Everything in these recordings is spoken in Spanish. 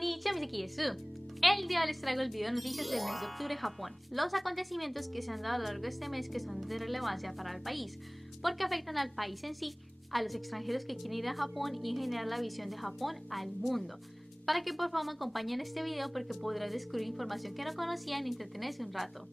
Konnichiwa, Misekiyesu. El día les traigo el video de noticias del mes de octubre Japón. Los acontecimientos que se han dado a lo largo de este mes que son de relevancia para el país, porque afectan al país en sí, a los extranjeros que quieren ir a Japón y en general la visión de Japón al mundo. Para que por favor me acompañen en este video porque podrás descubrir información que no conocían y entretenerse un rato.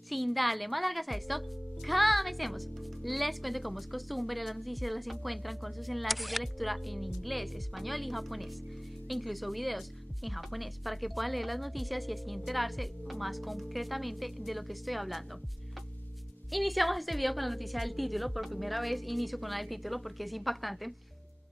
Sin darle más largas a esto, comencemos. Les cuento como es costumbre, las noticias las encuentran con sus enlaces de lectura en inglés, español y japonés, e incluso videos en japonés, para que puedan leer las noticias y así enterarse más concretamente de lo que estoy hablando. Iniciamos este video con la noticia del título, por primera vez inicio con la del título porque es impactante.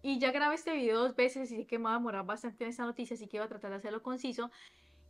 Y ya grabé este video dos veces y sé que me va a demorar bastante en esta noticia, así que voy a tratar de hacerlo conciso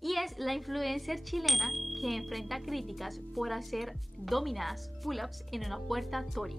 y es la influencer chilena que enfrenta críticas por hacer dominadas pull-ups en una puerta Tori,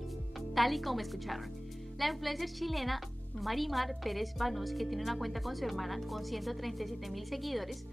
tal y como escucharon. La influencer chilena Marimar Pérez Banos, que tiene una cuenta con su hermana con 137 mil seguidores,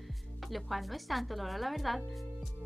lo cual no es tanto, la verdad,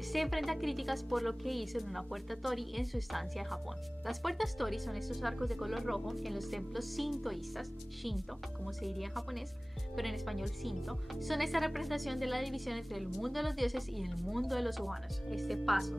se enfrenta a críticas por lo que hizo en una puerta Tori en su estancia en Japón. Las puertas Tori son estos arcos de color rojo en los templos sintoístas, Shinto, como se diría en japonés, pero en español Sinto, son esta representación de la división entre el mundo de los dioses y el mundo de los humanos, este paso.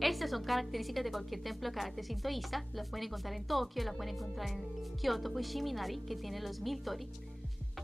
Estas son características de cualquier templo de carácter sintoísta, las pueden encontrar en Tokio, las pueden encontrar en Kyoto Fushiminari, que tiene los mil Tori,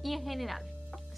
y en general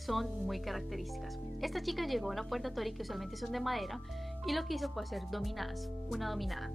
son muy características. Esta chica llegó a una puerta tori que usualmente son de madera y lo que hizo fue hacer dominadas, una dominada.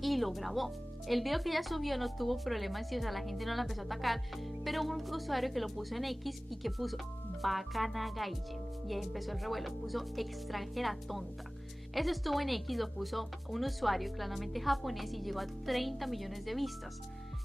Y lo grabó. El video que ella subió no tuvo problemas, si o sea, la gente no la empezó a atacar, pero hubo un usuario que lo puso en X y que puso Bacana Gaijin. Y ahí empezó el revuelo, puso extranjera tonta. Eso estuvo en X, lo puso un usuario claramente japonés y llegó a 30 millones de vistas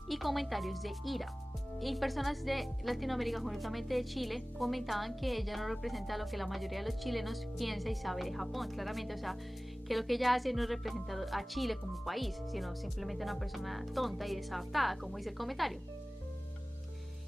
y comentarios de ira y personas de Latinoamérica, justamente de Chile, comentaban que ella no representa lo que la mayoría de los chilenos piensa y sabe de Japón, claramente, o sea, que lo que ella hace no representa a Chile como país, sino simplemente una persona tonta y desadaptada, como dice el comentario.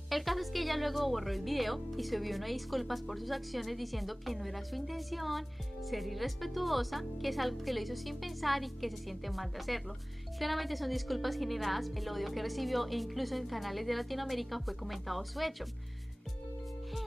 El caso es que ella luego borró el video y subió una disculpas por sus acciones diciendo que no era su intención ser irrespetuosa, que es algo que lo hizo sin pensar y que se siente mal de hacerlo. Claramente son disculpas generadas, el odio que recibió e incluso en canales de Latinoamérica fue comentado su hecho.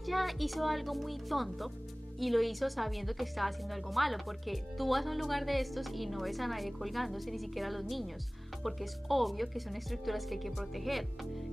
Ella hizo algo muy tonto y lo hizo sabiendo que estaba haciendo algo malo, porque tú vas a un lugar de estos y no ves a nadie colgándose, ni siquiera a los niños, porque es obvio que son estructuras que hay que proteger,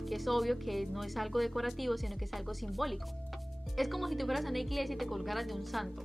que es obvio que no es algo decorativo, sino que es algo simbólico. Es como si tú fueras a una iglesia y te colgaras de un santo,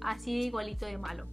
así de igualito de malo.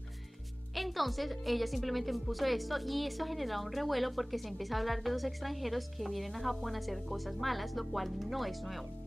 Entonces ella simplemente me puso esto y eso generó un revuelo porque se empieza a hablar de los extranjeros que vienen a Japón a hacer cosas malas, lo cual no es nuevo.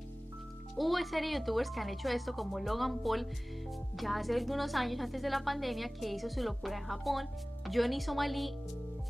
Hubo serie de youtubers que han hecho esto, como Logan Paul, ya hace algunos años antes de la pandemia, que hizo su locura en Japón. Johnny Somali,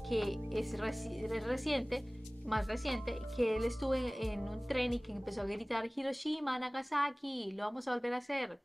que es reciente, más reciente, que él estuvo en un tren y que empezó a gritar Hiroshima, Nagasaki, lo vamos a volver a hacer.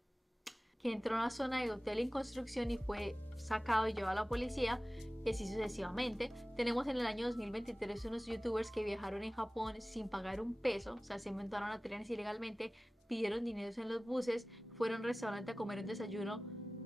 Que entró a una zona de hotel en construcción y fue sacado y llevado a la policía y así sucesivamente. Tenemos en el año 2023 unos youtubers que viajaron en Japón sin pagar un peso, o sea, se inventaron a trenes ilegalmente, pidieron dinero en los buses, fueron a un restaurante a comer un desayuno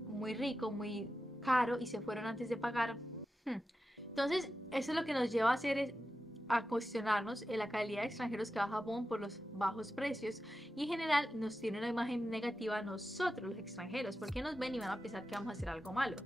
muy rico, muy caro y se fueron antes de pagar. Hmm. Entonces, eso es lo que nos lleva a hacer a cuestionarnos en la calidad de extranjeros que va a Japón por los bajos precios y en general nos tiene una imagen negativa a nosotros los extranjeros porque nos ven y van a pensar que vamos a hacer algo malo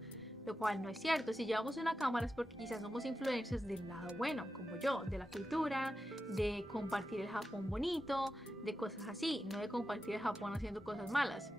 lo cual no es cierto. Si llevamos una cámara es porque quizás somos influencers del lado bueno, como yo, de la cultura, de compartir el Japón bonito, de cosas así, no de compartir el Japón haciendo cosas malas.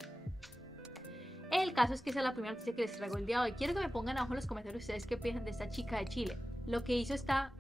El caso es que esa es la primera noticia que les traigo el día de hoy. Quiero que me pongan abajo en los comentarios ustedes qué piensan de esta chica de Chile. ¿Lo que hizo está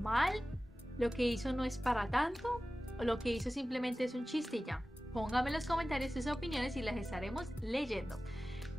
mal? ¿Lo que hizo no es para tanto? ¿O lo que hizo simplemente es un chiste y ya? Pónganme en los comentarios sus opiniones y las estaremos leyendo.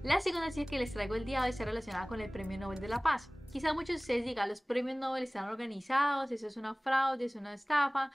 La segunda noticia que les traigo el día de hoy está relacionada con el Premio Nobel de la Paz. Quizá muchos de ustedes digan, los premios Nobel están organizados, eso es una fraude, es una estafa.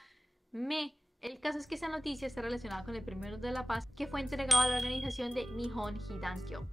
Me. El caso es que esta noticia está relacionada con el Premio Nobel de la Paz que fue entregado a la organización de Nihon Hidankyo.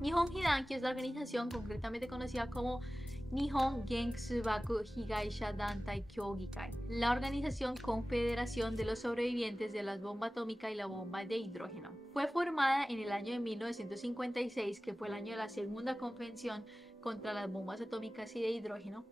Nihon Hidankyo es la organización concretamente conocida como Nihon Gengsubaku Higaisha Dantai Kyogikai, la organización confederación de los sobrevivientes de la bomba atómica y la bomba de hidrógeno. Fue formada en el año de 1956, que fue el año de la segunda convención contra las bombas atómicas y de hidrógeno,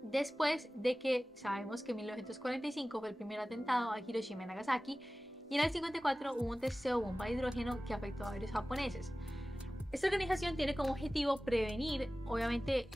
después de que sabemos que en 1945 fue el primer atentado a Hiroshima y Nagasaki Y en el 54 hubo un testeo bomba de hidrógeno que afectó a varios japoneses. Esta organización tiene como objetivo prevenir, obviamente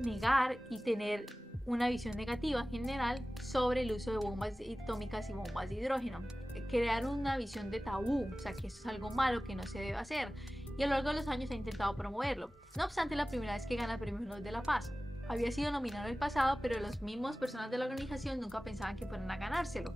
negar y tener una visión negativa general sobre el uso de bombas atómicas y bombas de hidrógeno. Crear una visión de tabú, o sea, que eso es algo malo que no se debe hacer. Y a lo largo de los años ha intentado promoverlo. No obstante, la primera vez que gana el Premio Nobel de la Paz. Había sido nominado en el pasado, pero los mismos personas de la organización nunca pensaban que fueran a ganárselo.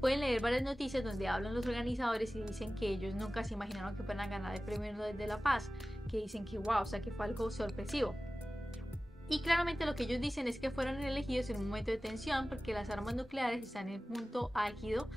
Pueden leer varias noticias donde hablan los organizadores y dicen que ellos nunca se imaginaron que fueran a ganar el Premio Nobel de la Paz, que dicen que wow, o sea, que fue algo sorpresivo. Y claramente lo que ellos dicen es que fueron elegidos en un momento de tensión porque las armas nucleares están en el punto álgido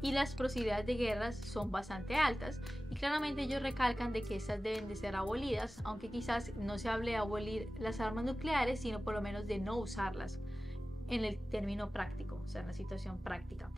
y las posibilidades de guerras son bastante altas y claramente ellos recalcan de que estas deben de ser abolidas, aunque quizás no se hable de abolir las armas nucleares, sino por lo menos de no usarlas en el término práctico, o sea, en la situación práctica.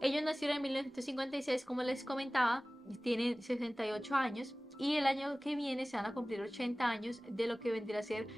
Ellos nacieron en 1956, como les comentaba, tienen 68 años y el año que viene se van a cumplir 80 años de lo que vendría a ser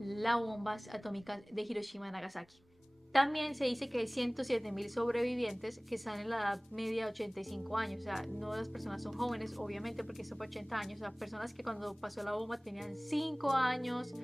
las bombas atómicas de Hiroshima y Nagasaki. También se dice que hay 107.000 sobrevivientes que están en la edad media de 85 años. O sea, no las personas son jóvenes, obviamente, porque fue 80 años. O sea, personas que cuando pasó la bomba tenían 5 años,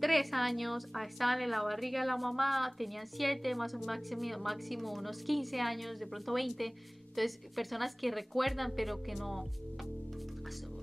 3 años, estaban en la barriga de la mamá, tenían 7, más o máximo, máximo unos 15 años, de pronto 20. Entonces, personas que recuerdan, pero que no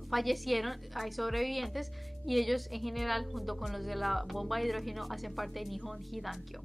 fallecieron, hay sobrevivientes y ellos en general junto con los de la bomba de hidrógeno hacen parte de Nihon Hidankyo.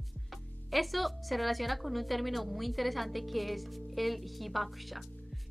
Esto se relaciona con un término muy interesante que es el hibakusha.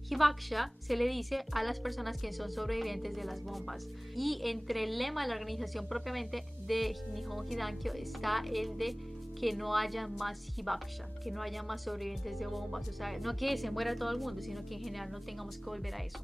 Hibakusha se le dice a las personas que son sobrevivientes de las bombas. Y entre el lema de la organización propiamente de Nihon Hidankyo está el de que no haya más hibakusha, que no haya más sobrevivientes de bombas. O sea, no que se muera todo el mundo, sino que en general no tengamos que volver a eso.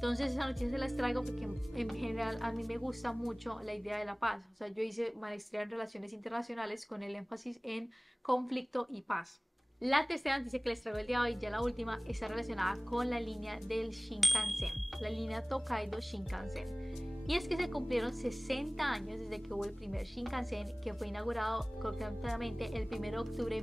Entonces esa noticia se las traigo porque en general a mí me gusta mucho la idea de la paz. O sea, yo hice maestría en relaciones internacionales con el énfasis en conflicto y paz. La tercera noticia que les traigo el día de hoy, ya la última, está relacionada con la línea del Shinkansen, la línea Tokaido Shinkansen. Y es que se cumplieron 60 años desde que hubo el primer Shinkansen, que fue inaugurado concretamente el 1 de octubre de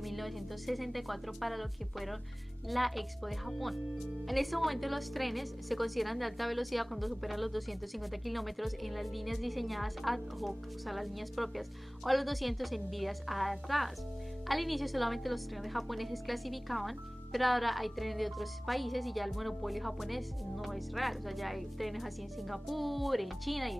1964 para lo que fueron la Expo de Japón. En este momento los trenes se consideran de alta velocidad cuando superan los 250 kilómetros en las líneas diseñadas ad hoc, o sea, las líneas propias, o los 200 en vías adaptadas. Al inicio solamente los trenes japoneses clasificaban pero ahora hay trenes de otros países y ya el monopolio japonés no es real, o sea, ya hay trenes así en Singapur, en China y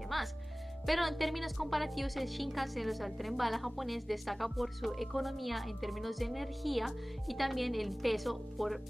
demás. Pero en términos comparativos, el Shinkansen, o sea, el tren bala japonés, destaca por su economía en términos de energía y también el peso por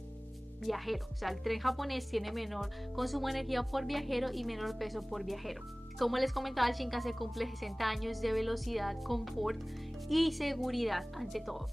viajero. O sea, el tren japonés tiene menor consumo de energía por viajero y menor peso por viajero. Como les comentaba, el Shinkansen cumple 60 años de velocidad, confort y seguridad ante todo.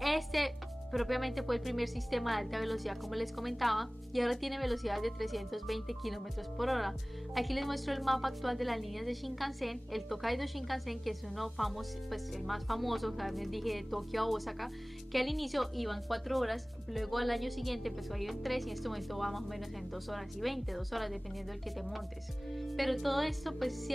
Este propiamente fue el primer sistema de alta velocidad como les comentaba y ahora tiene velocidad de 320 km por hora. Aquí les muestro el mapa actual de las líneas de Shinkansen, el Tokaido Shinkansen que es uno famoso, pues el más famoso, les dije de Tokio a Osaka, que al inicio iban 4 horas, luego al año siguiente empezó a ir en 3 y en este momento va más o menos en 2 horas y 20, 2 horas dependiendo del que te montes. Pero todo esto pues si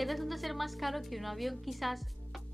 es de ser más caro que un avión quizás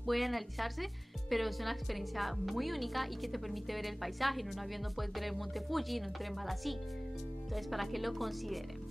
puede analizarse, pero es una experiencia muy única y que te permite ver el paisaje. En un avión no puedes ver el monte Fuji, en un tren bala así. Entonces, para que lo consideren.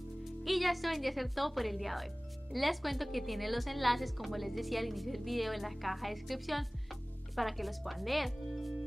Y ya esto vendría a ser todo por el día de hoy. Les cuento que tiene los enlaces, como les decía al inicio del video, en la caja de descripción para que los puedan leer.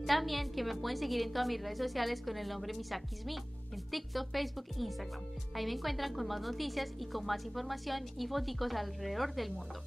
También que me pueden seguir en todas mis redes sociales con el nombre Misakismi, en TikTok, Facebook e Instagram. Ahí me encuentran con más noticias y con más información y fotos alrededor del mundo.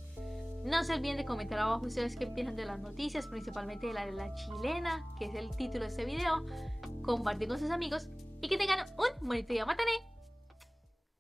No se olviden de comentar abajo ustedes qué piensan de las noticias, principalmente de la de la chilena, que es el título de este video. Compartir con sus amigos y que tengan un bonito día. ¡Matané!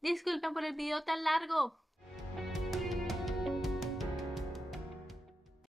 Disculpen por el video tan largo.